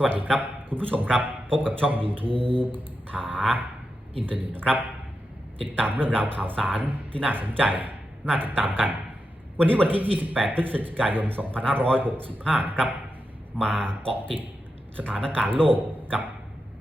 สวัสดีครับ คุณผู้ชมครับ พบกับช่อง YouTube ถาอินเทอร์เน็ตนะครับ ติดตามเรื่องราวข่าวสารที่น่าสนใจ น่าติดตามกัน วันนี้วันที่ 28 พฤศจิกายน 2565 ครับ มาเกาะติดสถานการณ์โลกกับ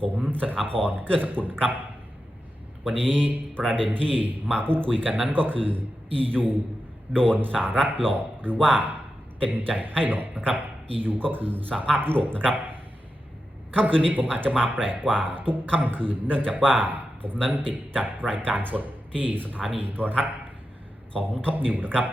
ผมสถาพรเกื้อสกุลครับ วันนี้ประเด็นที่มาพูดคุยกันนั้นก็คือ EU โดนสหรัฐหลอกหรือว่าเต็มใจให้หลอกนะครับ EU ก็คือสหภาพยุโรปนะครับ ค่ำคืนนี้ผมอาจจะมาแปลกกว่าทุกค่ำคืน เนื่องจากว่าผมนั้นติดจัดรายการสดที่สถานีโทรทัศน์ของท็อปนิวนะครับ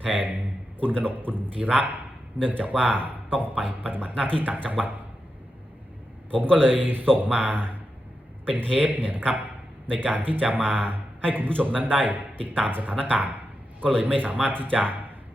แทนคุณกนกคุณธีระเนื่องจากว่าต้องไปปฏิบัติหน้าที่ต่างจังหวัด ผมก็เลยส่งมาเป็นเทปเนี่ยนะครับ ในการที่จะมาให้คุณผู้ชมนั้นได้ติดตามสถานการณ์ ก็เลยไม่สามารถที่จะ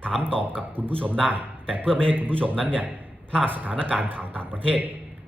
ถามตอบกับคุณผู้ชมได้ แต่เพื่อไม่ให้คุณผู้ชมนั้นเนี่ยพลาดสถานการณ์ข่าวต่างประเทศ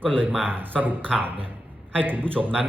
ก็เลยมาสรุปข่าวเนี่ยให้คุณผู้ชมนั้น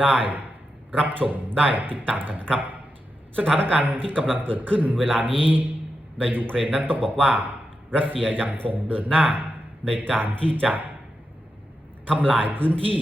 ได้รับชมได้ติดตามกันนะครับ สถานการณ์ที่กำลังเกิดขึ้นเวลานี้ในยูเครนนั้นต้องบอกว่า รัสเซียยังคงเดินหน้าในการที่จะทำลายพื้นที่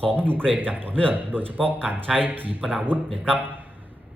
ของยูเครนอย่างต่อเนื่อง โดยเฉพาะการใช้ขีปนาวุธเนี่ยครับ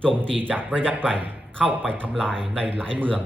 โจมตีจากระยะไกลเข้าไปทำลายในหลายเมือง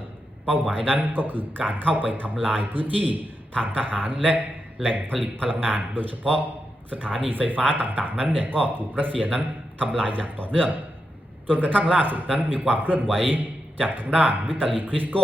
เป้าหมายนั้นก็คือการเข้าไปทำลายพื้นที่ทางทหารและ แหล่งผลิตพลังงาน โดยเฉพาะสถานีไฟฟ้าต่างๆ นั้นเนี่ยก็ถูกรัสเซียนั้นทำลายอย่างต่อเนื่อง จนกระทั่งล่าสุดนั้นมีความเคลื่อนไหวจากทางด้านวิตาลีคริสโก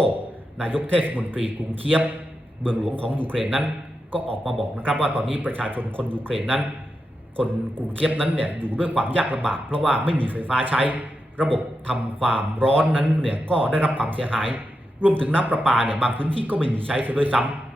นายกเทศมนตรีกรุงเคียบ เมืองหลวงของยูเครนนั้น ก็ออกมาบอกนะครับว่าตอนนี้ประชาชนคนยูเครนนั้น คนกรุงเคียบนั้นเนี่ยอยู่ด้วยความยากลำบาก เพราะว่าไม่มีไฟฟ้าใช้ ระบบทำความร้อนนั้นเนี่ยก็ได้รับความเสียหาย รวมถึงน้ำประปาเนี่ยบางพื้นที่ก็ไม่มีใช้เสียด้วยซ้ำ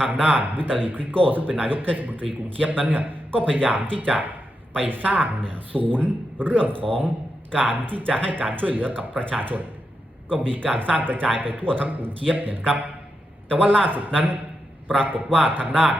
ทางด้านวิตาลีคริโกซึ่งเป็นนายกเทศมนตรีกรุงเคียบนั้นเนี่ยก็พยายามที่จะไปสร้างเนี่ยศูนย์เรื่องของการที่จะให้การช่วยเหลือกับประชาชน ก็มีการสร้างกระจายไปทั่วทั้งกรุงเคียบเนี่ยครับ แต่ว่าล่าสุดนั้นปรากฏว่าทางด้าน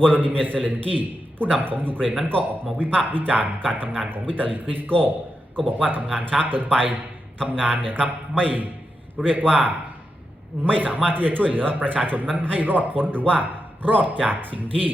วลาดิเมียร์เซเลนกี้ผู้นำของยูเครนนั้นก็ออกมาวิพากษ์วิจารณ์การทำงานของวิตาลีคริสโกก็บอกว่าทำงานช้าเกินไปทำงานเนี่ยครับไม่เรียกว่า ไม่สามารถที่จะช่วยเหลือประชาชนนั้นให้รอดพ้นหรือว่ารอดจากสิ่งที่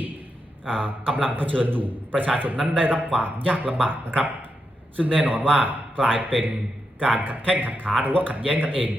อ่ากำลังเผชิญอยู่ ประชาชนนั้นได้รับความยากลำบากนะครับ ซึ่งแน่นอนว่ากลายเป็นการขัดแข้งขัดขาหรือว่าขัดแย้งกันเอง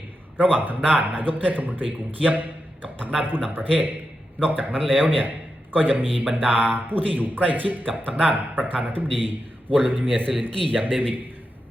ระหว่างทางด้านนายกเทศมนตรีกรุงเคียบ กับทางด้านผู้นำประเทศ นอกจากนั้นแล้วเนี่ยก็ยังมีบรรดาผู้ที่อยู่ใกล้ชิดกับทางด้านประธานาธิบดีวลาดิเมียร์เซเลนกี้อย่างเดวิด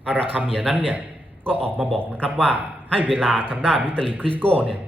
อาราคาเมียนั้นเนี่ยก็ออกมาบอกนะครับว่า ให้เวลาทางด้านวิตาลีคริสโก้เนี่ย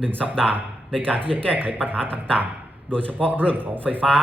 หนึ่งสัปดาห์ในการที่จะแก้ไขปัญหาต่างๆ โดยเฉพาะเรื่องของไฟฟ้า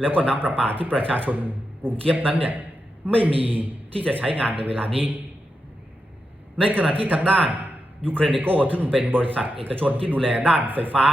แล้วก็น้ำประปาที่ประชาชนกรุงเคียบนั้นเนี่ยไม่มีที่จะใช้งานในเวลานี้ ในขณะที่ทางด้านยูเครนโกซึ่งเป็นบริษัทเอกชนที่ดูแลด้านไฟฟ้า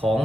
ของ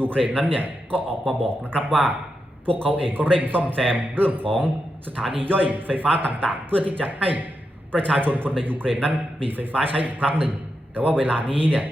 ยูเครนนั้นเนี่ยก็ออกมาบอกนะครับว่า พวกเขาเองก็เร่งซ่อมแซมเรื่องของสถานีย่อยไฟฟ้าต่างๆ เพื่อที่จะให้ ประชาชนคนในยูเครนนั้นมีไฟฟ้าใช้อีกครั้งหนึ่ง แต่ว่าเวลานี้เนี่ย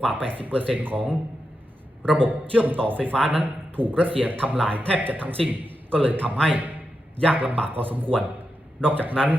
กว่า 80%ของระบบเชื่อมต่อไฟฟ้านั้นถูกรัสเซียทำลายแทบจะทั้งสิ้น ก็เลยทำให้ยากลำบากพอสมควร นอกจากนั้น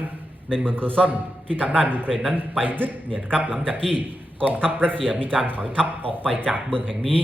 ในเมืองเคอร์ซอนที่ทางด้านยูเครนนั้นไปยึดเนี่ยครับหลังจากที่กองทัพรัสเซียมีการถอยทัพออกไปจากเมืองแห่งนี้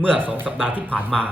เมื่อสองสัปดาห์ที่ผ่านมา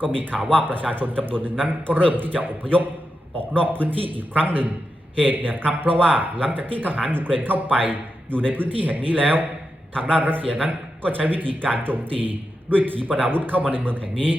ก็มีข่าวว่าประชาชนจำนวนหนึ่งนั้นก็เริ่มที่จะอพยพออกนอกพื้นที่อีกครั้งหนึ่ง เหตุเนี่ยครับเพราะว่าหลังจากที่ทหารยูเครนเข้าไปอยู่ในพื้นที่แห่งนี้แล้ว ทางด้านรัสเซียนั้นก็ใช้วิธีการโจมตี ด้วยขีปนาวุธเข้ามาในเมืองแห่งนี้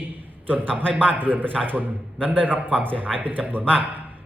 จนทำให้บ้านเรือนประชาชนนั้นได้รับความเสียหายเป็นจำนวนมาก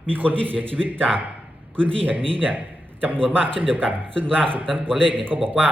มีคนที่เสียชีวิตจากพื้นที่แห่งนี้เนี่ยจำนวนมากเช่นเดียวกัน ซึ่งล่าสุดนั้นตัวเลขเนี่ยก็บอกว่า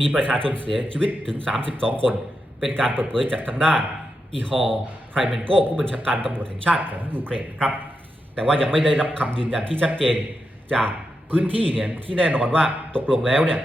มีประชาชนเสียชีวิตถึง 32 คน เป็นการเปิดเผยจากทางด้านอีฮอร์ไพรเมนโกผู้บัญชาการตำรวจแห่งชาติของยูเครนครับ แต่ว่ายังไม่ได้รับคำยืนยันที่ชัดเจน จากพื้นที่เนี่ยที่แน่นอนว่าตกลงแล้วเนี่ย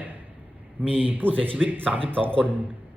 มีผู้เสียชีวิต 32 คน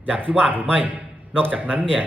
อย่างที่ว่าหรือไม่ นอกจากนั้นเนี่ย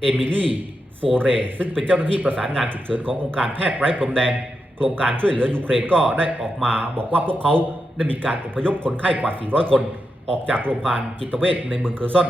เอมิลี่โฟเรซึ่งเป็นเจ้าหน้าที่ประสานงานฉุกเฉินขององค์การแพทย์ไร้พรมแดนโครงการช่วยเหลือยูเครนก็ได้ออกมาบอกว่าพวกเขาได้มีการอพยพคนไข้กว่า 400 คน ออกจากโรงพยาบาลจิตเวชในเมืองเคอร์ซอน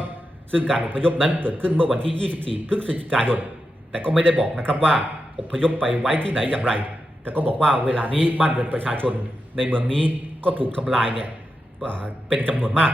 ซึ่งการอพยพนั้นเกิดขึ้นเมื่อวันที่ 24 พฤศจิกายน แต่ก็ไม่ได้บอกนะครับว่า อพยพไปไว้ที่ไหนอย่างไร แต่ก็บอกว่าเวลานี้บ้านเรือนประชาชนในเมืองนี้ก็ถูกทำลายเนี่ยเป็นจำนวนมาก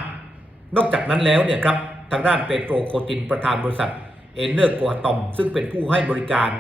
นอกจากนั้นแล้วเนี่ยครับทางด้านเปโตรโคตินประธานบริษัทเอเนอร์โกอตอม ซึ่งเป็นผู้ให้บริการ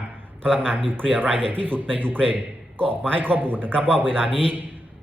พลังงานนิวเคลียร์รายใหญ่ที่สุดในยูเครน ก็ออกมาให้ข้อมูลนะครับว่าเวลานี้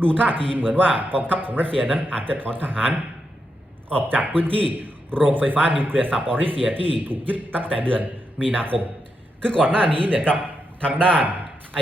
ดูท่าทีเหมือนว่ากองทัพของรัสเซียนั้นอาจจะถอนทหาร ออกจากพื้นที่โรงไฟฟ้านิวเคลียร์ซาปอริเซียที่ถูกยึดตั้งแต่เดือนมีนาคม คือก่อนหน้านี้เนี่ยครับ ทางด้าน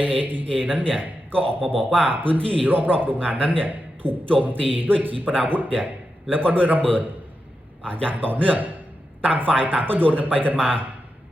IAEA นั้นเนี่ยก็ออกมาบอกว่าพื้นที่รอบๆโรงงานนั้นเนี่ยถูกโจมตีด้วยขีปนาวุธเนี่ยแล้วก็ด้วยระเบิดออย่างต่อเนื่อง ต่างฝ่ายต่างก็โยนกันไปกันมา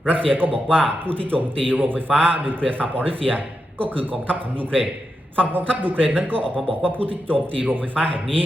รัสเซียก็บอกว่าผู้ที่โจมตีโรงไฟฟ้านิวเคลียร์ซาปอริเซีย ก็คือกองทัพของยูเครนฝั่งกองทัพยูเครนนั้นก็ออกมาบอกว่าผู้ที่โจมตีโรงไฟฟ้าแห่งนี้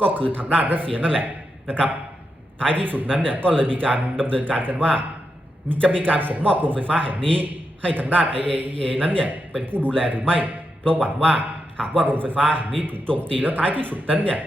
ก็คือทางด้านรัสเซียนั่นแหละนะครับท้ายที่สุดนั้นเนี่ยก็เลยมีการดำเนินการกันว่ามีจะมีการส่งมอบโรงไฟฟ้าแห่งนี้ ให้ทางด้าน IAEA นั้นเนี่ยเป็นผู้ดูแลหรือไม่ เพราะหวั่นว่าหากว่าโรงไฟฟ้าแห่งนี้ถูกโจมตีแล้วท้ายที่สุดนั้นเนี่ย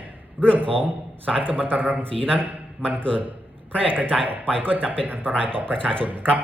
เรื่องของสารกัมมันตรังสีนั้น มันเกิดแพร่กระจายออกไปก็จะเป็นอันตรายต่อประชาชนครับ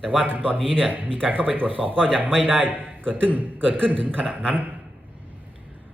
แต่ว่าถึงตอนนี้เนี่ยมีการเข้าไปตรวจสอบก็ยังไม่ได้เกิดขึ้นเกิดขึ้นถึงขณะนั้น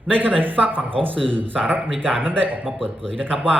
ในขณะที่ฝากฝั่งของสื่อสหรัฐอเมริกานั้นได้ออกมาเปิดเผยนะครับว่า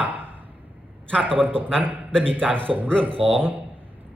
ชาติตะวันตกนั้นได้มีการส่งเรื่องของ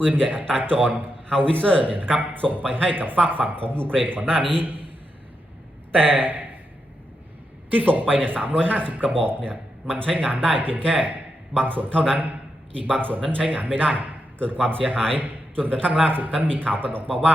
ปืนใหญ่อัตราจรฮาวิเซอร์เนี่ยนะครับส่งไปให้กับฝากฝั่งของยูเครนก่อนหน้านี้ แต่ที่ส่งไปเนี่ย350กระบอกเนี่ยมันใช้งานได้เพียงแค่บางส่วนเท่านั้น อีกบางส่วนนั้นใช้งานไม่ได้ เกิดความเสียหายจนกระทั่งล่าสุดนั้นมีข่าวกันออกมาว่า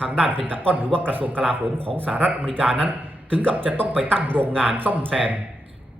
ทางด้านเพนตากอนหรือว่ากระทรวงกลาโหมของสหรัฐอเมริกานั้น ถึงกับจะต้องไปตั้งโรงงานซ่อมแซม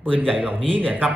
ปืนใหญ่เหล่านี้เนี่ยครับ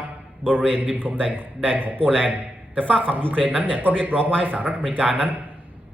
บริเวณริมพรมแดงแดนของโปแลนด์ แต่ฝากฝั่งยูเครนนั้นเนี่ยก็เรียกร้องว่าให้สหรัฐอเมริกานั้น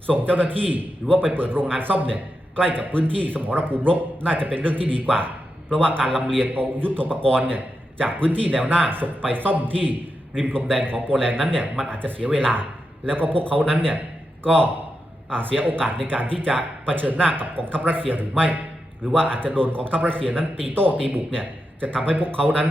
ส่งเจ้าหน้าที่หรือว่าไปเปิดโรงงานซ่อมเนี่ยใกล้กับพื้นที่สมรภูมิรบน่าจะเป็นเรื่องที่ดีกว่า เพราะว่าการลำเลียงเอายุทโธปกรณ์เนี่ยจากพื้นที่แนวหน้าส่งไปซ่อมที่ริมพรมแดนของโปแลนด์นั้นเนี่ยมันอาจจะเสียเวลา แล้วก็พวกเขานั้นเนี่ยก็เสียโอกาสในการที่จะเผชิญหน้ากับกองทัพรัสเซียหรือไม่ หรือว่าอาจจะโดนกองทัพรัสเซียนั้นตีโต้ตีบุกเนี่ยจะทำให้พวกเขานั้น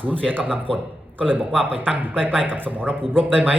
สูญเสียกำลังพล ก็เลยบอกว่าไปตั้งอยู่ใกล้ๆกับสมรภูมิรบได้ไหม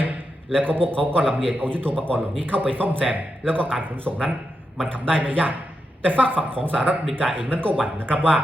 แล้วก็พวกเขาก็ลำเลียงเอายุทโธปกรณ์เหล่านี้เข้าไปซ่อมแซม แล้วก็การขนส่งนั้นมันทำได้ไม่ยาก แต่ฝากฝั่งของสหรัฐอเมริกาเองนั้นก็หวั่นนะครับว่า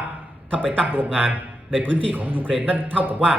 ถ้าไปตั้งโรงงานในพื้นที่ของยูเครนนั่นเท่ากับว่า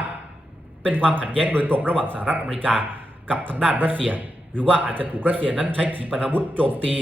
เป็นความขัดแย้งโดยตรงระหว่างสหรัฐอเมริกากับทางด้านรัสเซีย หรือว่าอาจจะถูกรัสเซียนั้นใช้ขีปนาวุธโจมตี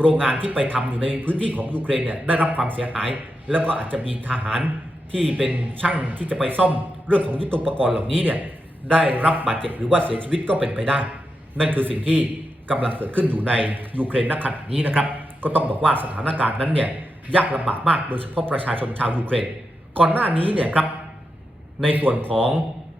โรงงานที่ไปทำอยู่ในพื้นที่ของยูเครนเนี่ยได้รับความเสียหาย แล้วก็อาจจะมีทหาร ที่เป็นช่างที่จะไปซ่อมเรื่องของยุทโธปกรณ์เหล่านี้เนี่ยได้รับบาดเจ็บหรือว่าเสียชีวิตก็เป็นไปได้ นั่นคือสิ่งที่กำลังเกิดขึ้นอยู่ในยูเครนณขณะนี้นะครับ ก็ต้องบอกว่าสถานการณ์นั้นเนี่ยยากลำบากมากโดยเฉพาะประชาชนชาวยูเครน ก่อนหน้านี้เนี่ยครับในส่วนของ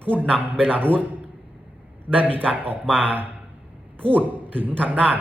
ผู้นำเบลารุสได้มีการออกมาพูดถึงทางด้าน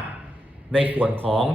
ในส่วนของ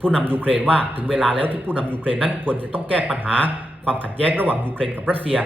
ผู้นำยูเครนว่าถึงเวลาแล้วที่ผู้นำยูเครนนั้นควรจะต้องแก้ปัญหา ความขัดแย้งระหว่างยูเครนกับรัสเซีย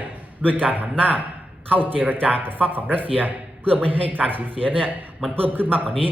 ด้วยการหันหน้าเข้าเจรจากับฝั่งฝั่งรัสเซีย เพื่อไม่ให้การสูญเสียเนี่ยมันเพิ่มขึ้นมากกว่านี้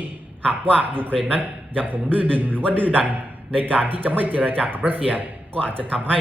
หากว่ายูเครนนั้นยังคงดื้อดึงหรือว่าดื้อดันในการที่จะไม่เจรจากับรัสเซีย ก็อาจจะทำให้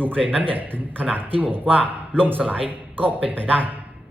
ยูเครนนั้นเนี่ยถึงขนาดที่บอกว่าล่มสลายก็เป็นไปได้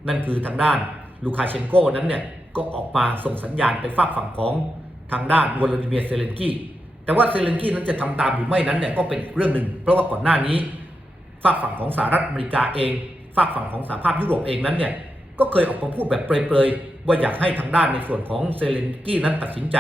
นั่นคือทางด้านลูคาเชนโกนั้นเนี่ยก็ออกมาส่งสัญญาณไปฝากฝั่งของทางด้านวลาดิเมียร์เซเลนกี้แต่ว่าเซเลนกี้นั้นจะทำตามหรือไม่นั้นเนี่ยก็เป็นอีกเรื่องหนึ่ง เพราะว่าก่อนหน้านี้ ฝากฝั่งของสหรัฐอเมริกาเอง ฝากฝั่งของสหภาพยุโรปเองนั้นเนี่ยก็เคยออกมาพูดแบบเปรยๆ ว่าอยากให้ทางด้านในส่วนของเซเลนกี้นั้นตัดสินใจ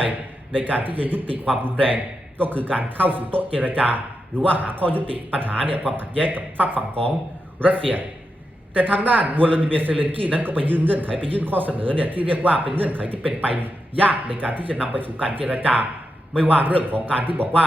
ในการที่จะยุติความรุนแรง ก็คือการเข้าสู่โต๊ะเจรจา หรือว่าหาข้อยุติปัญหาเนี่ยความขัดแย้งกับฝากฝั่งของรัสเซีย แต่ทางด้านวลาดิเมียร์เซเลนกี้นั้นก็ไปยื่นเงื่อนไขไปยื่นข้อเสนอเนี่ยที่เรียกว่าเป็นเงื่อนไขที่เป็นไปยากในการที่จะนำไปสู่การเจรจา ไม่ว่าเรื่องของการที่บอกว่า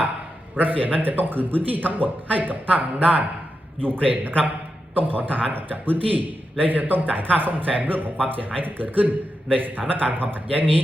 รัสเซียนั้นจะต้องคืนพื้นที่ทั้งหมดให้กับทางด้าน ยูเครนนะครับ ต้องถอนทหารออกจากพื้นที่ และจะต้องจ่ายค่าซ่อมแซมเรื่องของความเสียหายที่เกิดขึ้น ในสถานการณ์ความขัดแย้งนี้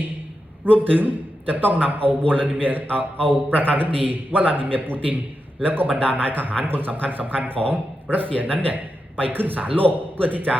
รวมถึงจะต้องนำเอาวลาดิเมียเอาเอาประธานาธิบดีวลาดิเมียร์ปูติน แล้วก็บรรดานายทหารคนสำคัญสำคัญของรัสเซียนั้นเนี่ยไปขึ้นศาลโลกเพื่อที่จะ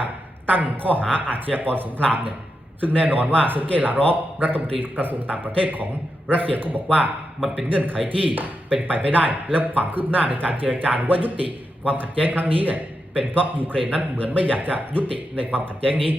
ตั้งข้อหาอาชญากรสงครามเนี่ยซึ่งแน่นอนว่าเซอร์เกย์ลารอฟรัฐมนตรีกระทรวงต่างประเทศของรัสเซียก็บอกว่ามันเป็นเงื่อนไขที่เป็นไปไม่ได้ และความคืบหน้าในการเจรจาหรือว่ายุติ ความขัดแย้งครั้งนี้เนี่ยเป็นเพราะยูเครนนั้นเหมือนไม่อยากจะยุติในความขัดแย้งนี้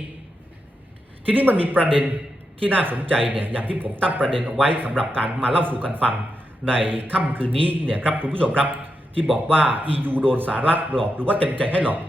ทีนี้มันมีประเด็นที่น่าสนใจเนี่ยอย่างที่ผมตั้งประเด็นเอาไว้สำหรับการมาเล่าสู่กันฟังในค่ำคืนนี้เนี่ยครับคุณผู้ชมครับ ที่บอกว่า EU โดนสหรัฐหลอกหรือว่าเต็มใจให้หลอก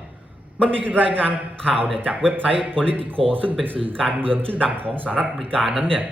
มันมีรายงานข่าวเนี่ยจากเว็บไซต์ Politico ซึ่งเป็นสื่อการเมืองชื่อดังของสหรัฐอเมริกานั้นเนี่ย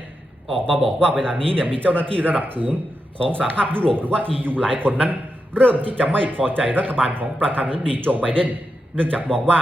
ออกมาบอกว่าเวลานี้เนี่ยมีเจ้าหน้าที่ระดับสูงของสหภาพยุโรปหรือว่า EU หลายคนนั้น เริ่มที่จะไม่พอใจรัฐบาลของประธานาธิบดีโจไบเดนเนื่องจากมองว่า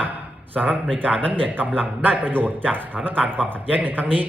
สหรัฐอเมริกานั้นเนี่ยกำลังได้ประโยชน์จากสถานการณ์ความขัดแย้งในครั้งนี้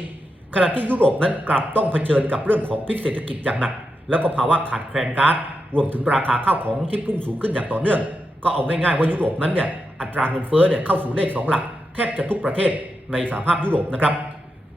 ขณะที่ยุโรปนั้นกลับต้องเผชิญกับเรื่องของพิษเศรษฐกิจอย่างหนัก แล้วก็ภาวะขาดแคลนก๊าซรวมถึงราคาข้าวของที่พุ่งสูงขึ้นอย่างต่อเนื่อง ก็เอาง่ายๆว่ายุโรปนั้นเนี่ยอัตราเงินเฟ้อเนี่ยเข้าสู่เลขสองหลักแทบจะทุกประเทศในสหภาพยุโรปนะครับ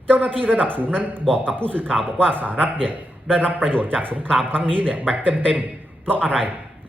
เจ้าหน้าที่ระดับสูงนั้นบอกกับผู้สื่อข่าวบอกว่าสหรัฐเนี่ยได้รับประโยชน์จากสงครามครั้งนี้เนี่ยแบบเต็มๆเพราะอะไร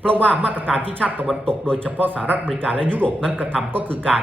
ราะว่ามาตรการที่ชาติตะวันตกโดยเฉพาะสหรัฐอเมริกาและยุโรปนั้นกระทำก็คือการ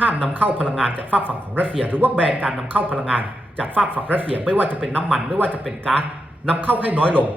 ห้ามนำเข้าพลังงานจากฝากฝั่งของรัสเซีย หรือว่าแบนการนำเข้าพลังงานจากฝากฝั่งรัสเซีย ไม่ว่าจะเป็นน้ำมันไม่ว่าจะเป็นก๊าซนำเข้าให้น้อยลง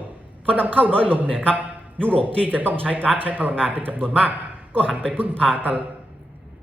พอนำเข้าน้อยลงเนี่ยครับยุโรปที่จะต้องใช้ก๊าซใช้พลังงานเป็นจำนวนมาก ก็หันไปพึ่งพาตล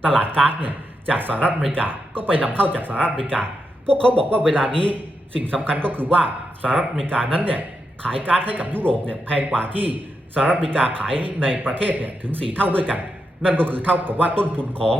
ตลาดก๊าซเนี่ยจากสหรัฐอเมริกาก็ไปนำเข้าจากสหรัฐอเมริกา พวกเขาบอกว่าเวลานี้สิ่งสำคัญก็คือว่าสหรัฐอเมริกานั้นเนี่ยขายก๊าซให้กับยุโรปเนี่ยแพงกว่าที่ สหรัฐอเมริกาขายในประเทศเนี่ยถึง 4 เท่าด้วยกัน นั่นก็คือเท่ากับว่าต้นทุนของ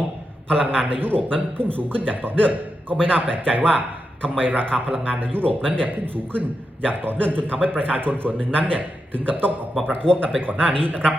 พลังงานในยุโรปนั้นพุ่งสูงขึ้นอย่างต่อเนื่อง ก็ไม่น่าแปลกใจว่าทำไมราคาพลังงานในยุโรปนั้นเนี่ยพุ่งสูงขึ้นอย่างต่อเนื่องจนทำให้ประชาชนส่วนหนึ่งนั้นเนี่ยถึงกับต้องออกมาประท้วงกันไปก่อนหน้านี้นะครับ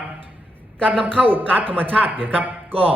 การนำเข้าก๊าซธรรมชาติเนี่ยครับก็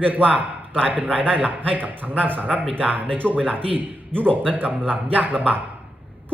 เรียกว่ากลายเป็นรายได้หลักให้กับทางด้านสหรัฐอเมริกา ในช่วงเวลาที่ยุโรปนั้นกำลังยากลำบาก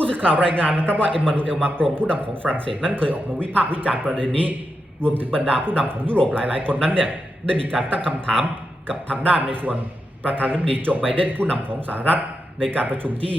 ผู้สื่อข่าวรายงานนะครับว่าเอ็มมานูเอลมาโครงผู้นำของฝรั่งเศสนั้นเคยออกมาวิพากษ์วิจารณ์ประเด็นนี้ รวมถึงบรรดาผู้นำของยุโรปหลาย ๆ คนนั้นเนี่ยได้มีการตั้งคำถามกับทางด้านในส่วนประธานาธิบดีโจไบเดนผู้นำของสหรัฐ ในการประชุมที่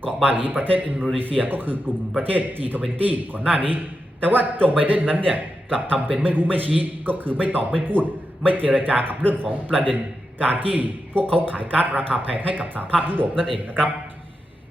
เกาะบาหลีประเทศอินโดนีเซียก็คือกลุ่มประเทศ G20 ก่อนหน้านี้ แต่ว่าโจไบเดนนั้นเนี่ยกลับทำเป็นไม่รู้ไม่ชี้ก็คือไม่ตอบไม่พูด ไม่เจรจากับเรื่องของประเด็นการที่พวกเขาขายก๊าซราคาแพงให้กับสหภาพยุโรปนั่นเองนะครับ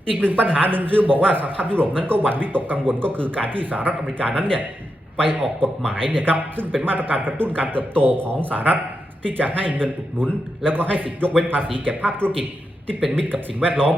อีกหนึ่งปัญหาหนึ่งซึ่งบอกว่าสหภาพยุโรปนั้นก็หวั่นวิตกกังวลก็คือการที่สหรัฐอเมริกานั้นเนี่ยไปออกกฎหมายเนี่ยครับซึ่งเป็นมาตรการกระตุ้นการเติบโตของสหรัฐที่จะให้เงินอุดหนุน แล้วก็ให้สิทธิยกเว้นภาษีแก่ภาคธุรกิจที่เป็นมิตรกับสิ่งแวดล้อม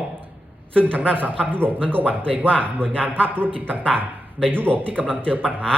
ซึ่งทางด้านสหภาพยุโรปนั้นก็หวั่นเกรงว่าหน่วยงานภาคธุรกิจต่างๆ ในยุโรปที่กำลังเจอปัญหา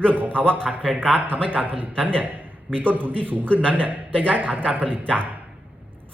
เรื่องของภาวะขาดแคลนก๊าซทำให้การผลิตนั้นเนี่ยมีต้นทุนที่สูงขึ้นนั้นเนี่ยจะย้ายฐานการผลิตจาก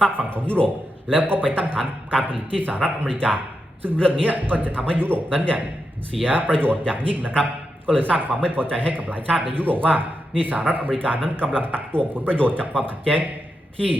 ฝากฝั่งของยุโรป แล้วก็ไปตั้งฐานการผลิตที่สหรัฐอเมริกา ซึ่งเรื่องนี้ก็จะทำให้ยุโรปนั้นเนี่ยเสียประโยชน์อย่างยิ่งนะครับ ก็เลยสร้างความไม่พอใจให้กับหลายชาติในยุโรปว่านี่สหรัฐอเมริกานั้นกำลังตักตวงผลประโยชน์จากความขัดแย้งที่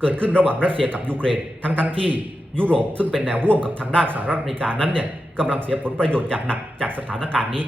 เกิดขึ้นระหว่างรัสเซียกับยูเครน ทั้งทั้งๆที่ยุโรปซึ่งเป็นแนวร่วมกับทางด้านสหรัฐอเมริกานั้นเนี่ยกำลังเสียผลประโยชน์อย่างหนักจากสถานการณ์นี้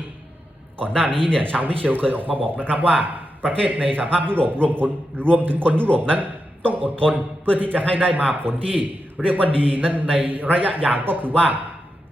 ก่อนหน้านี้เนี่ยชาวมิเชลเคยออกมาบอกนะครับว่าประเทศในสหภาพยุโรปรวมคนรวมถึงคนยุโรปนั้น ต้องอดทนเพื่อที่จะให้ได้มาผลที่ เรียกว่าดีนั้นในระยะยาวก็คือว่า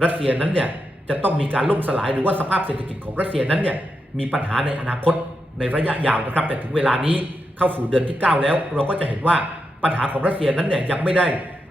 รัสเซียนั้นเนี่ยจะต้องมีการล่มสลายหรือว่าสภาพเศรษฐกิจของรัสเซียนั้นเนี่ยมีปัญหาในอนาคตในระยะยาวนะครับ แต่ถึงเวลานี้เข้าสู่เดือนที่ 9 แล้ว เราก็จะเห็นว่าปัญหาของรัสเซียนั้นเนี่ยยังไม่ได้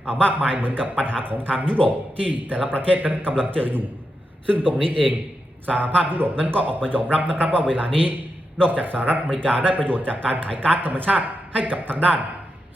อ่ามากมายเหมือนกับปัญหาของทางยุโรปที่แต่ละประเทศนั้นกำลังเจออยู่ ซึ่งตรงนี้เองสหภาพยุโรปนั้นก็ออกมายอมรับนะครับว่าเวลานี้นอกจากสหรัฐอเมริกาได้ประโยชน์จากการขายก๊าซธรรมชาติให้กับทางด้าน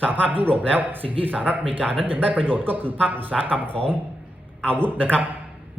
สหภาพยุโรปแล้วสิ่งที่สหรัฐอเมริกานั้นยังได้ประโยชน์ก็คือภาคอุตสาหกรรมของอาวุธนะครับ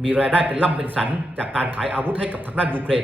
มีรายได้เป็นล่ำเป็นสัน จากการขายอาวุธให้กับทางด้านยูเครน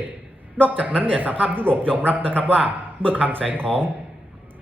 นอกจากนั้นเนี่ยสหภาพยุโรปยอมรับนะครับว่าเมื่อคลังแสงของ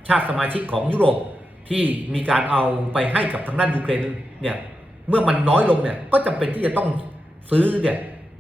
ชาติสมาชิกของยุโรปที่มีการเอาไปให้กับทางด้านยูเครนเนี่ยเมื่อมันน้อยลงเนี่ยก็จำเป็นที่จะต้องซื้อเนี่ย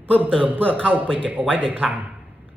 เพิ่มเติมเพื่อเข้าไปเก็บเอาไว้ในคลัง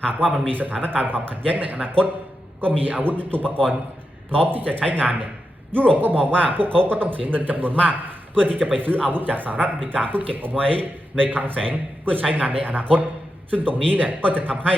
หากว่ามันมีสถานการณ์ความขัดแย้งในอนาคต ก็มีอาวุธยุทโธปกรณ์ พร้อมที่จะใช้งานเนี่ย ยุโรปก็มองว่าพวกเขาก็ต้องเสียเงินจำนวนมาก เพื่อที่จะไปซื้ออาวุธจากสหรัฐอเมริกาเพื่อเก็บเอาไว้ในคลังแสงเพื่อใช้งานในอนาคต ซึ่งตรงนี้เนี่ยก็จะทำให้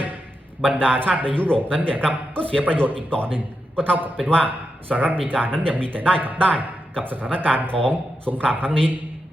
บรรดาชาติในยุโรปนั้นเนี่ยครับก็เสียประโยชน์อีกต่อหนึ่งก็เท่ากับเป็นว่าสหรัฐอเมริกานั้นเนี่ยมีแต่ได้กับได้ กับสถานการณ์ของสงครามครั้งนี้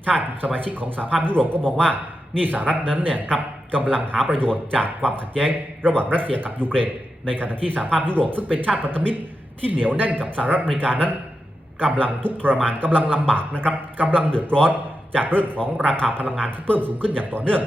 ชาติสมาชิกของสหภาพยุโรปก็มองว่านี่สหรัฐนั้นเนี่ยครับกำลังหาประโยชน์จากความขัดแย้ง ระหว่างรัสเซียกับยูเครน ในขณะที่สหภาพยุโรปซึ่งเป็นชาติพันธมิตรที่เหนียวแน่นกับสหรัฐอเมริกานั้น กำลังทุกข์ทรมานกำลังลำบากนะครับกำลังเดือดร้อนจากเรื่องของราคาพลังงานที่เพิ่มสูงขึ้นอย่างต่อเนื่อง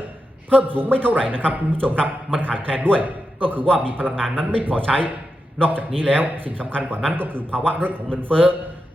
เพิ่มสูงไม่เท่าไหร่นะครับคุณผู้ชมครับมันขาดแคลนด้วย ก็คือว่ามีพลังงานนั้นไม่พอใช้ นอกจากนี้แล้วสิ่งสำคัญกว่านั้นก็คือภาวะเรื่องของเงินเฟ้อ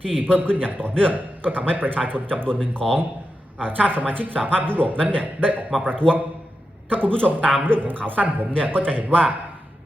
ที่เพิ่มขึ้นอย่างต่อเนื่อง ก็ทำให้ประชาชนจำนวนหนึ่งของอชาติสมาชิกสหภาพยุโรปนั้นเนี่ยได้ออกมาประท้วง ถ้าคุณผู้ชมตามเรื่องของข่าวสั้นผมเนี่ยก็จะเห็นว่า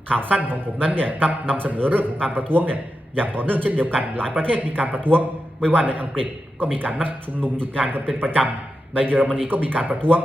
ข่าวสั้นของผมนั้นเนี่ยนำเสนอเรื่องของการประท้วงเนี่ย อย่างต่อเนื่องเช่นเดียวกัน หลายประเทศมีการประท้วง ไม่ว่าในอังกฤษก็มีการนัดชุมนุมหยุดงานกันเป็นประจำในเยอรมนีก็มีการประท้วง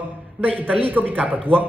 ในอิตาลีก็มีการประท้วง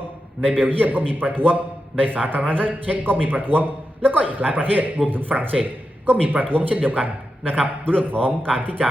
ในเบลเยียมก็มีประท้วง ในสาธารณรัฐเช็กก็มีประท้วง แล้วก็อีกหลายประเทศรวมถึงฝรั่งเศสก็มีประท้วงเช่นเดียวกันนะครับเรื่องของการที่จะ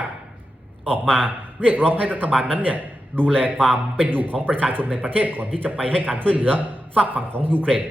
ออกมาเรียกร้องให้รัฐบาลนั้นเนี่ยดูแลความเป็นอยู่ของประชาชนในประเทศก่อนที่จะไปให้การช่วยเหลือฝากฝั่งของยูเครน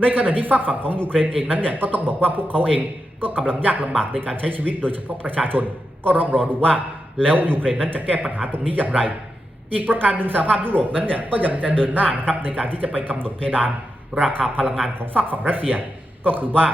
ในขณะที่ฝากฝั่งของยูเครนเองนั้นเนี่ยก็ต้องบอกว่าพวกเขาเอง ก็กำลังยากลำบากในการใช้ชีวิตโดยเฉพาะประชาชน ก็รองรอดูว่า แล้วยูเครนนั้นจะแก้ปัญหาตรงนี้อย่างไร อีกประการหนึ่งสหภาพยุโรปนั้นเนี่ยก็ยังจะเดินหน้านะครับในการที่จะไปกำหนดเพดาน ราคาพลังงานของฝากฝั่งรัสเซีย ก็คือว่า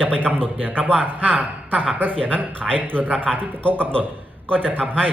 จะไปกำหนดเนี่ยครับว่าถ้าถ้าหากรัสเซียนั้นขายเกินราคาที่พวกเขากำหนด ก็จะทำให้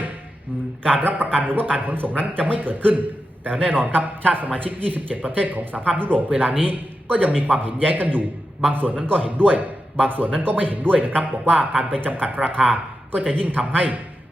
การรับประกันหรือว่าการขนส่งนั้นจะไม่เกิดขึ้น แต่แน่นอนครับชาติสมาชิก 27 ประเทศของสหภาพยุโรปเวลานี้ ก็ยังมีความเห็นแย้งกันอยู่ บางส่วนนั้นก็เห็นด้วย บางส่วนนั้นก็ไม่เห็นด้วยนะครับ บอกว่าการไปจำกัดราคาก็จะยิ่งทำให้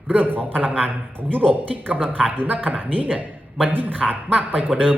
เรื่องของพลังงานของยุโรปที่กำลังขาดอยู่ณขณะนี้เนี่ยมันยิ่งขาดมากไปกว่าเดิม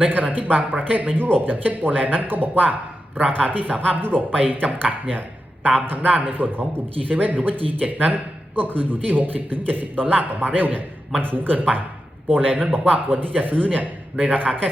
ในขณะที่บางประเทศในยุโรปอย่างเช่นโปแลนด์นั้นก็บอกว่าราคาที่สหภาพยุโรปไปจำกัดเนี่ยตามทางด้านในส่วนของกลุ่ม G7 หรือว่า G7 นั้น ก็คืออยู่ที่ 60-70 ดอลลาร์ต่อบาร์เรลเนี่ยมันสูงเกินไป โปแลนด์นั้นบอกว่าควรที่จะซื้อเนี่ยในราคาแค่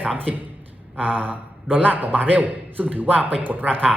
30ดอลลาร์ต่อบาร์เรลซึ่งถือว่าไปกดราคา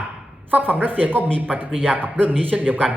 ฝั่งฝั่งรัสเซียก็มีปฏิกิริยากับเรื่องนี้เช่นเดียวกัน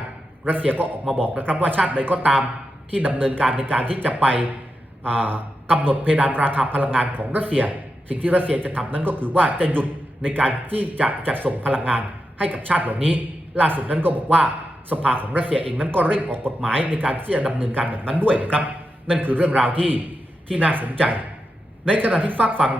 รัสเซียก็ออกมาบอกนะครับว่าชาติใดก็ตามที่ดำเนินการในการที่จะไปอ่ากำหนดเพดานราคาพลังงานของรัสเซีย สิ่งที่รัสเซียจะทำนั้นก็คือว่าจะหยุดในการที่จะจัดส่งพลังงานให้กับชาติเหล่านี้ ล่าสุดนั้นก็บอกว่าสภาของรัสเซียเองนั้นก็เร่งออกกฎหมายในการที่จะดำเนินการแบบนั้นด้วยนะครับ นั่นคือเรื่องราวที่ที่น่าสนใจ ในขณะที่ฝากฝั่ง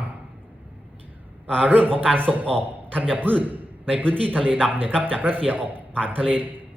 เรื่องของการส่งออกธัญพืช ในพื้นที่ทะเลดำเนี่ยครับจากรัสเซียออกผ่านทะเล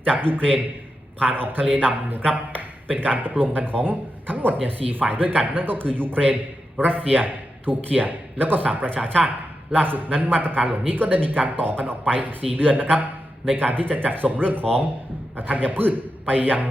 จากยูเครน ผ่านออกทะเลดำเนี่ยครับเป็นการตกลงกันของทั้งหมดเนี่ยสฝ่ายด้วยกัน นั่นก็คือยูเครน รัสเซียทูเคีย แล้วก็สหประชาชาติ ล่าสุดนั้นมาตรการเหล่านี้ก็ได้มีการต่อกันออกไปอีก 4 เดือนนะครับ ในการที่จะจัดส่งเรื่องของธัญพืชไปยัง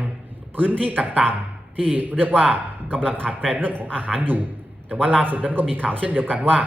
พื้นที่ต่างๆ ที่เรียกว่ากำลังขาดแคลนเรื่องของอาหารอยู่ แต่ว่าล่าสุดนั้นก็มีข่าวเช่นเดียวกันว่า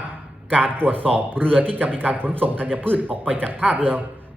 การตรวจสอบเรือที่จะมีการขนส่งธัญพืชออกไปจากท่าเรือ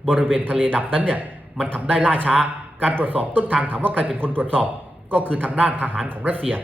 บริเวณทะเลดำนั้นเนี่ยมันทำได้ล่าช้า การตรวจสอบต้นทางถามว่าใครเป็นคนตรวจสอบ ก็คือทางด้านทหารของรัสเซีย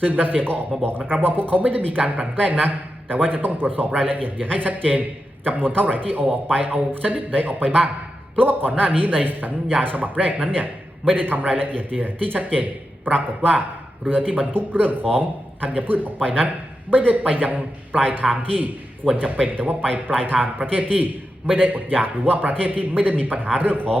ซึ่งรัสเซียก็ออกมาบอกนะครับว่าพวกเขาไม่ได้มีการกลั่นแกล้งนะ แต่ว่าจะต้องตรวจสอบรายละเอียดอย่างให้ชัดเจนจำนวนเท่าไหร่ที่เอาออกไปเอาชนิดไหนออกไปบ้าง เพราะว่าก่อนหน้านี้ในสัญญาฉบับแรกนั้นเนี่ยไม่ได้ทำรายละเอียดที่ชัดเจน ปรากฏว่าเรือที่บรรทุกเรื่องของธัญพืชออกไปนั้น ไม่ได้ไปยังปลายทางที่ ควรจะเป็น แต่ว่าไปปลายทางประเทศที่ไม่ได้อดอยากหรือว่าประเทศที่ไม่ได้มีปัญหาเรื่องของ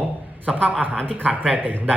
สภาพอาหารที่ขาดแคลนแต่อย่างใด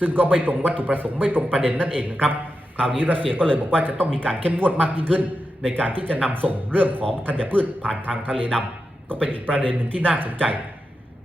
ซึ่งก็ไม่ตรงวัตถุประสงค์ไม่ตรงประเด็นนั่นเองนะครับคราวนี้รัสเซียก็เลยบอกว่าจะต้องมีการเข้มงวดมากยิ่งขึ้น ในการที่จะนำส่งเรื่องของธัญพืชผ่านทางทะเลดำก็เป็นอีกประเด็นหนึ่งที่น่าสนใจ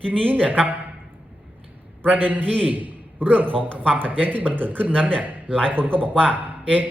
ทีนี้เนี่ยครับ ประเด็นที่เรื่องของความขัดแย้งที่มันเกิดขึ้นนั้นเนี่ยหลายคนก็บอกว่าเอ๊ะ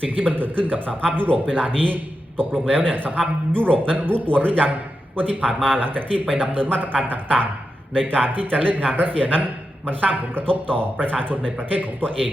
สิ่งที่มันเกิดขึ้นกับสหภาพยุโรปเวลานี้ ตกลงแล้วเนี่ยสภาพยุโรปนั้นรู้ตัวหรือยังว่าที่ผ่านมาหลังจากที่ไปดำเนินมาตรการต่างๆ ในการที่จะเล่นงานรัสเซียนั้น มันสร้างผลกระทบต่อประชาชนในประเทศของตัวเอง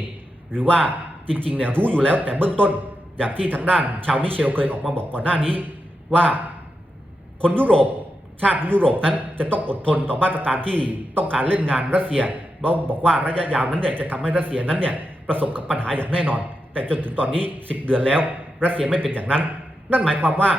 หรือว่าจริงๆเนี่ยรู้อยู่แล้วแต่เบื้องต้น อย่างที่ทางด้านชาวมิเชลเคยออกมาบอกก่อนหน้านี้ว่าคนยุโรปชาติยุโรปนั้นจะต้องอดทนต่อมาตรการที่ต้องการเล่นงานรัสเซียบอกบอกว่าระยะยาวนั้นเนี่ยจะทำให้รัสเซียนั้นเนี่ยประสบกับปัญหาอย่างแน่นอน แต่จนถึงตอนนี้ 10 เดือนแล้ว รัสเซียไม่เป็นอย่างนั้น นั่นหมายความว่า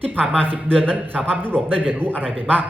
ที่ผ่านมา 10 เดือนนั้นสหภาพยุโรปได้เรียนรู้อะไรไปบ้าง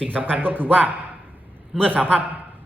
สิ่งสำคัญก็คือว่า เมื่อสหภาพ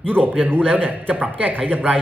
ยุโรปเรียนรู้แล้วเนี่ยจะปรับแก้ไขอย่างไร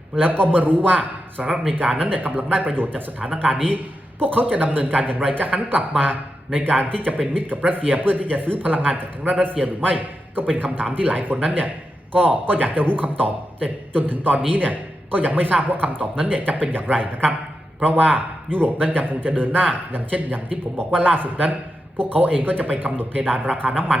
แล้วก็เมื่อรู้ว่าสหรัฐอเมริกานั้นเนี่ยกำลังได้ประโยชน์จากสถานการณ์นี้ พวกเขาจะดำเนินการอย่างไรจะหันกลับมาในการที่จะเป็นมิตรกับรัสเซียเพื่อที่จะซื้อพลังงานจากทางด้านรัสเซียหรือไม่ ก็เป็นคำถามที่หลายคนนั้นเนี่ยก็ก็อยากจะรู้คำตอบ แต่จนถึงตอนนี้เนี่ยก็ยังไม่ทราบว่าคำตอบนั้นเนี่ยจะเป็นอย่างไรนะครับ เพราะว่ายุโรปนั้นยังคงจะเดินหน้า อย่างเช่น อย่างที่ผมบอกว่าล่าสุดนั้น พวกเขาเองก็จะไปกำหนดเพดานราคาน้ำมัน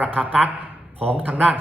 ราคาก๊าซของทางด้าน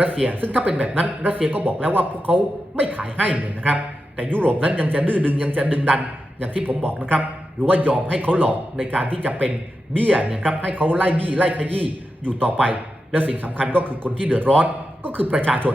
รัสเซีย ซึ่งถ้าเป็นแบบนั้นรัสเซียก็บอกแล้วว่าพวกเขาไม่ขายให้เลยนะครับ แต่ยุโรปนั้นยังจะดื้อดึงยังจะดึงดัน อย่างที่ผมบอกนะครับ หรือว่ายอมให้เขาหลอกในการที่จะเป็นเบี้ยเนี่ยครับให้เขาไล่บี้ไล่ขยี้อยู่ต่อไป แล้วสิ่งสำคัญก็คือคนที่เดือดร้อนก็คือประชาชน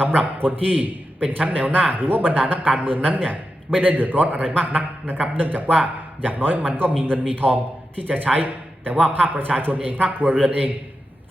สำหรับคนที่เป็นชั้นแนวหน้า หรือว่าบรรดานักการเมืองนั้นเนี่ย ไม่ได้เดือดร้อนอะไรมากนักนะครับ เนื่องจากว่าอย่างน้อยมันก็มีเงินมีทองที่จะใช้ แต่ว่าภาคประชาชนเองภาคครัวเรือนเอง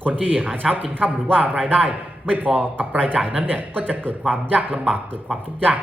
คนที่หาเช้ากินข้าหรือว่ารายได้ ไม่พอกับรายจ่ายนั้นเนี่ยก็จะเกิดความยากลำบากเกิดความทุกข์ยาก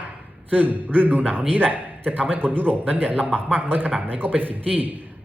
ซึ่งฤดูหนาวนี้แหละ จะทำให้คนยุโรปนั้นเนี่ยลำบากมากน้อยขนาดไหนก็เป็นสิ่งที่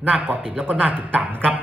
น่าเกาะติดแล้วก็น่าติดตามนะครับ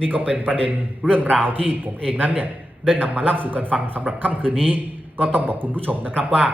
นี่ก็เป็นประเด็นเรื่องราวที่ผมเองนั้นเนี่ยได้นำมาเล่าสู่กันฟังสำหรับค่ำคืนนี้ ก็ต้องบอกคุณผู้ชมนะครับว่า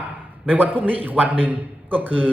ในวันพรุ่งนี้อีกวันหนึ่ง ก็คือ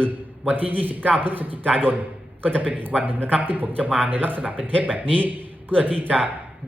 วันที่ 29 พฤศจิกายน ก็จะเป็นอีกวันหนึ่งนะครับ ที่ผมจะมาในลักษณะเป็นเทปแบบนี้ เพื่อที่จะ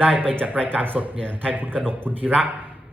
ได้ไปจัดรายการสดเนี่ยแทนคุณกนกคุณธีระ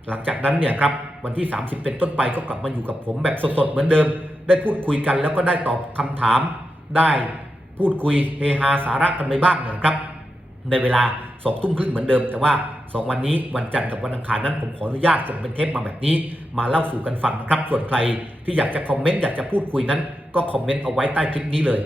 หลังจากนั้นเนี่ยครับวันที่ 30 เป็นต้นไปก็กลับมาอยู่กับผมแบบสดๆเหมือนเดิม ได้พูดคุยกันแล้วก็ได้ตอบคำถาม ได้พูดคุยเฮฮาสาระกันไปบ้างเนี่ยครับ ในเวลาสองทุ่มครึ่งเหมือนเดิม แต่ว่า 2 วันนี้วันจันทร์กับวันอังคารนั้นผมขออนุญาตส่งเป็นเทปมาแบบนี้ มาเล่าสู่กันฟังนะครับ ส่วนใครที่อยากจะคอมเมนต์อยากจะพูดคุยนั้น ก็คอมเมนต์เอาไว้ใต้คลิปนี้เลย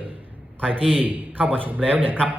ใครที่เข้ามาชมแล้วเนี่ยครับ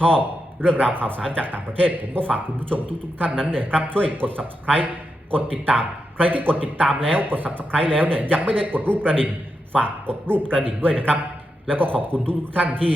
ชอบเรื่องราวข่าวสารจากต่างประเทศ ผมก็ฝากคุณผู้ชมทุก ๆ ท่านนั้นเนี่ยครับช่วยกด subscribe กดติดตาม ใครที่กดติดตามแล้วกด subscribe แล้วเนี่ยยังไม่ได้กดรูปกระดิ่งฝากกดรูปกระดิ่งด้วยนะครับ แล้วก็ขอบคุณทุกๆท่านที่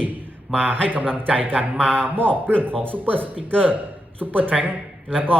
มาให้กำลังใจกันมามอบเรื่องของซูเปอร์สติกเกอร์ซูเปอร์แทงแล้วก็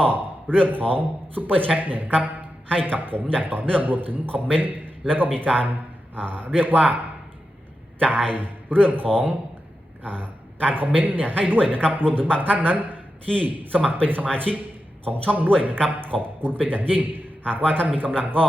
เรื่องของซูเปอร์แชทเนี่ยนะครับให้กับผมอย่างต่อเนื่องรวมถึงคอมเมนต์แล้วก็มีการเรียกว่าจ่ายเรื่องของอการคอมเมนต์เนี่ยให้ด้วยนะครับรวมถึงบางท่านนั้น ที่สมัครเป็นสมาชิกของช่องด้วยนะครับขอบคุณเป็นอย่างยิ่ง หากว่าท่านมีกำลังก็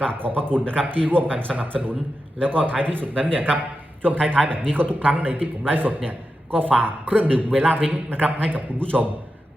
กราบขอบพระคุณนะครับที่ร่วมกันสนับสนุน แล้วก็ท้ายที่สุดนั้นเนี่ยครับ ช่วงท้ายๆแบบนี้ก็ทุกครั้งในที่ผมไลฟ์สดเนี่ยก็ฝากเครื่องดื่มเวลาริงนะครับให้กับคุณผู้ชม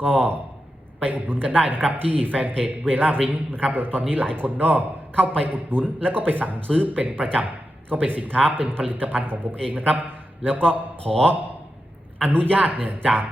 ก็ไปอุดหนุนกันได้นะครับที่แฟนเพจเวลาริงนะครับแล้วตอนนี้หลายคนก็เข้าไปอุดหนุน แล้วก็ไปสั่งซื้อเป็นประจำก็เป็นสินค้าเป็นผลิตภัณฑ์ของผมเองนะครับ แล้วก็ขออนุญาตเนี่ยจาก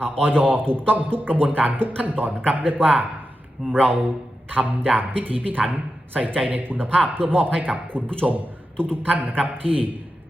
ออยถูกต้องทุกกระบวนการทุกขั้นตอนนะครับ เรียกว่าเราทำอย่างพิถีพิถันใส่ใจในคุณภาพเพื่อมอบให้กับคุณผู้ชมทุกๆทท่านนะครับที่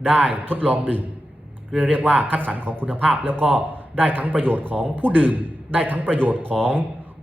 ได้ทดลองดื่มเรียกว่าคัดสรรของคุณภาพ แล้วก็ได้ทั้งประโยชน์ของผู้ดื่ม ได้ทั้งประโยชน์ของ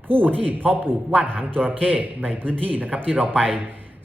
ผู้ที่เพาะปลูกว่านหางจระเข้ในพื้นที่นะครับที่เราไป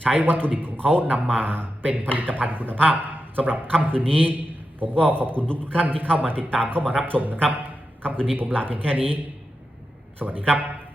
ใช้วัตถุดิบของเขานำมาเป็นผลิตภัณฑ์คุณภาพสำหรับค่ำคืนนี้ ผมก็ขอบคุณทุกท่านที่เข้ามาติดตามเข้ามารับชมนะครับค่ำคืนนี้ผมลาเพียงแค่นี้ สวัสดีครับ